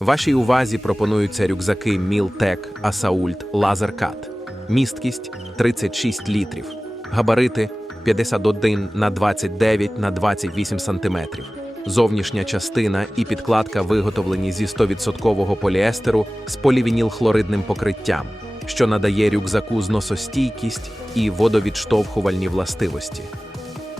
Вашій увазі пропонуються рюкзаки Мілтек Асаульт Лазеркат. Місткість 36 літрів. Габарити 51 на 29 на 28 сантиметрів. Зовнішня частина і підкладка виготовлені зі 100% поліестеру з полівінілхлоридним покриттям, що надає рюкзаку зносостійкість і водовідштовхувальні властивості.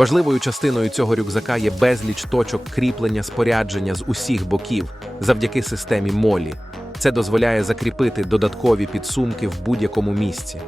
Важливою частиною цього рюкзака є безліч точок кріплення спорядження з усіх боків завдяки системі молі. Це дозволяє закріпити додаткові підсумки в будь-якому місці.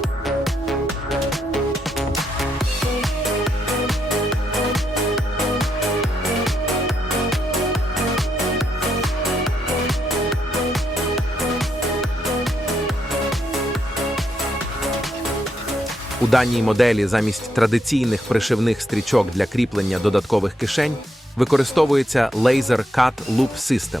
У даній моделі замість традиційних пришивних стрічок для кріплення додаткових кишень використовується Laser Cut Loop System.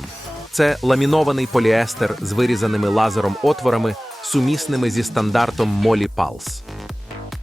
Це ламінований поліестер з вирізаними лазером отворами, сумісними зі стандартом Moly Pulse.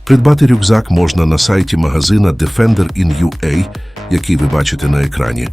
Придбати рюкзак можна на сайті магазина Defender in UA, який ви бачите на екрані,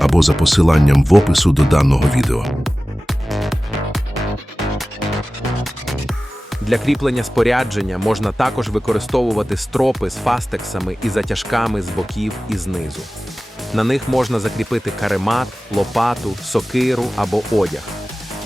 або за посиланням в опису до даного відео. Для кріплення спорядження можна також використовувати стропи з фастексами і затяжками з боків і знизу. На них можна закріпити каремат, лопату, сокиру або одяг.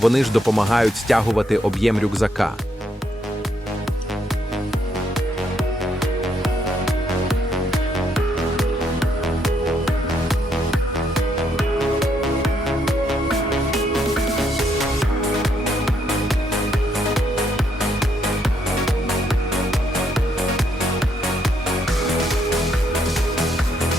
Вони ж допомагають стягувати об'єм рюкзака.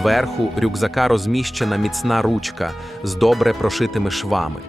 Зверху рюкзака розміщена міцна ручка з добре прошитими швами.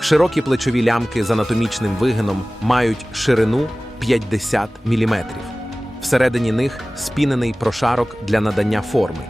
Широкі плечові лямки з анатомічним вигином мають ширину 50 мм. Всередині них спінений прошарок для надання форми.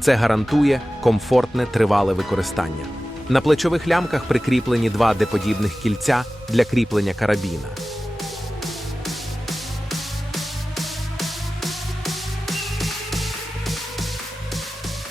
Це гарантує комфортне тривале використання. На плечових лямках прикріплені два деподібних кільця для кріплення карабіна.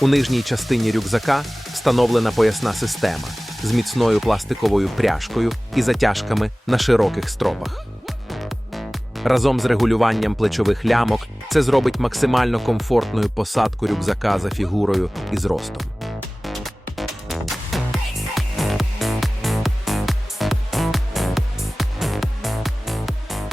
У нижній частині рюкзака встановлена поясна система з міцною пластиковою пряжкою і затяжками на широких стропах. Разом з регулюванням плечових лямок це зробить максимально комфортною посадку рюкзака за фігурою і зростом.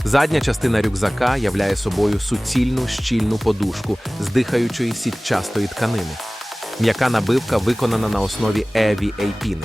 Задня частина рюкзака являє собою суцільну щільну подушку з дихаючої сітчастої тканини. М'яка набивка виконана на основі EVA-піни.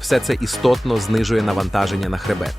Все це істотно знижує навантаження на хребет.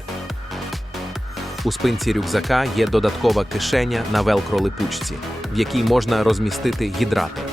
У спинці рюкзака є додаткова кишеня на велкро-липучці, в якій можна розмістити гідратор.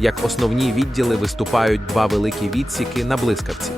Як основні відділи виступають два великі відсіки на блискавці.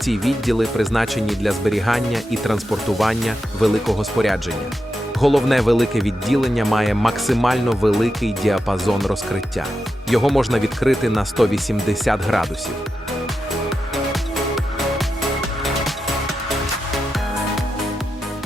Ці відділи призначені для зберігання і транспортування великого спорядження. Головне велике відділення має максимально великий діапазон розкриття. Його можна відкрити на 180 градусів.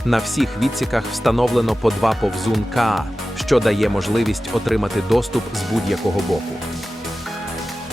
На всіх відсіках встановлено по два повзун КА, що дає можливість отримати доступ з будь-якого боку.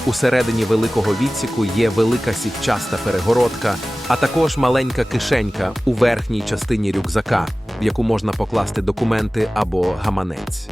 Усередині великого відсіку є велика сітчаста перегородка, а також маленька кишенька у верхній частині рюкзака, в яку можна покласти документи або гаманець.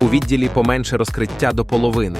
У відділі поменше розкриття до половини.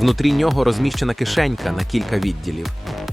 Внутрі нього розміщена кишенька на кілька відділів.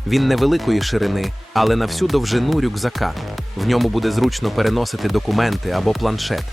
Він невеликої ширини, але на всю довжину рюкзака. В ньому буде зручно переносити документи або планшет.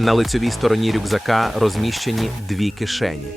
На лицьовій стороні рюкзака розміщені дві кишені.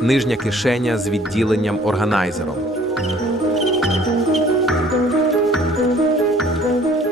Нижня кишеня з відділенням органайзером.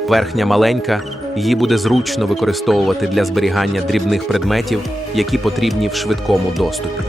Верхня маленька, її буде зручно використовувати для зберігання дрібних предметів, які потрібні в швидкому доступі.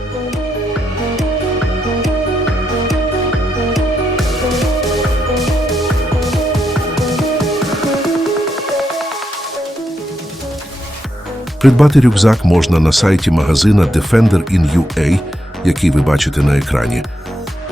Придбати рюкзак можна на сайті магазина Defender in UA, який ви бачите на екрані,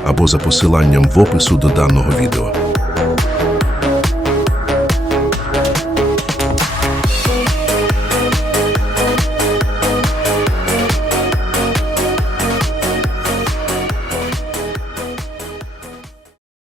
або за посиланням в опису до даного відео.